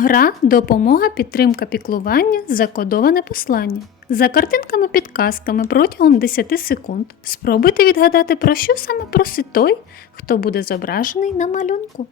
Гра допомога, підтримка піклування, закодоване послання. За картинками підказками протягом 10 секунд спробуйте відгадати, про що саме просить той, хто буде зображений на малюнку.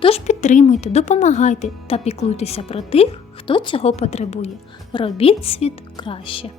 Тож підтримуйте, допомагайте та піклуйтеся про тих, хто цього потребує. Робіть світ краще.